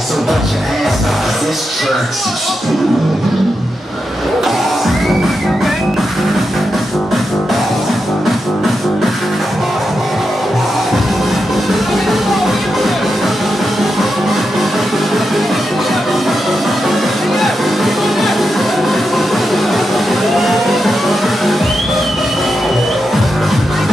So get your ass out of this church.